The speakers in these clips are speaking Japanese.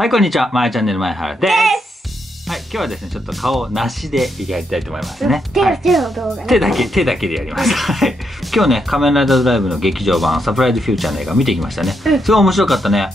はい、こんにちは。まやチャンネル前原です。はい、今日はですね、ちょっと顔なしでやりたいと思いますね。手のはい手の動画ね。手だけ、手だけでやります。はい。今日ね、仮面ライダードライブの劇場版、サプライズフューチャーの映画見てきましたね。うんすごい面白かったね。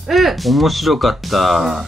うん。面白かった。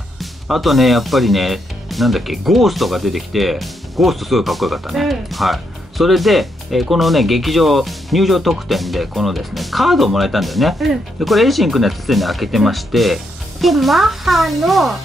あとね、やっぱりね、なんだっけ、ゴーストが出てきて、ゴーストすごいかっこよかったね。うんはい。それで、えーこのね、劇場、入場特典で、このですね、カードをもらえたんだよね。うん。で、これエイシンクのやつすでに開けてまして、で、マッハの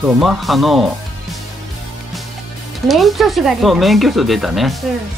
そう、マッハの、免許証が出た。そう、免許証出たね。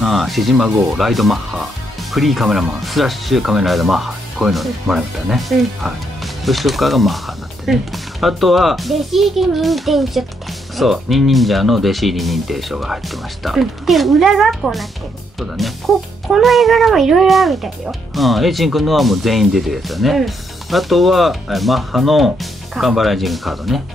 うん。ああ、シジマ号、ライドマッハ、フリーカメラマン、スラッシュカメラライダーマッハ、こういうのもらいましたね。うん。はい。後ろ側がマッハになってね。あとは、弟子入り認定書って。そう、ニンニンジャーの弟子入り認定証が入ってました。うん。で、裏がこうなってる。そうだね。こ、この映画でもいろいろあるみたいよ。うん、エイチン君のはもう全員出てるやつだうん。ね。あとは、えマッハのガンバライジングカードね。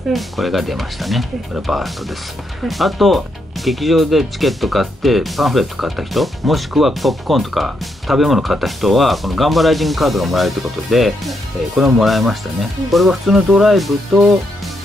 うん。これが出ましたね。これバーストですうん。あと、劇場でチケット買ってパンフレット買った人もしくはポップコーンとか食べ物買った人はこのガンバライジングカードがもらえるということで、えーこれももらいましたね、うんこれは普通のドライブと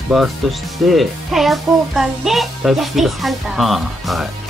バーストしてタイヤ交換で、タイプジャスティスハンター。ああはい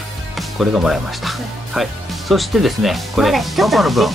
これがもらいました、はい。そしてですねこれまパパの分、うん、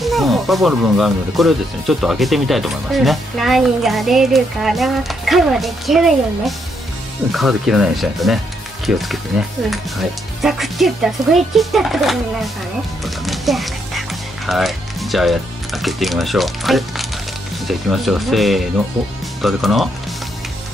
パパの分があるのでこれをですねちょっと開けてみたいと思いますね、うん、何が出るかな。カバーで切れないよね。カード切らないようにしないとね気をつけてね。うん。はい。ザクって言ったらそこで切ったってことになるからね。そうだね。はい、じゃあや開けてみましょう。あれじゃあ行きましょう。せーの。お、誰かな？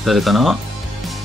誰かな？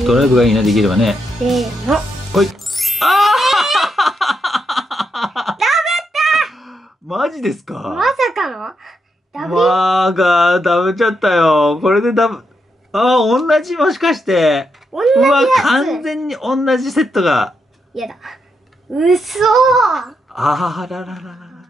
ドライブがいいな、できればね。せーの。ほい。ああダメだマジですか？まさかの？ダブ？ル、まあが、ダブっちゃったよ。これでダブ、ああ、同じ？もしかして。同じやうわ、つ完全に同じセットが。やだ嘘ああららららら。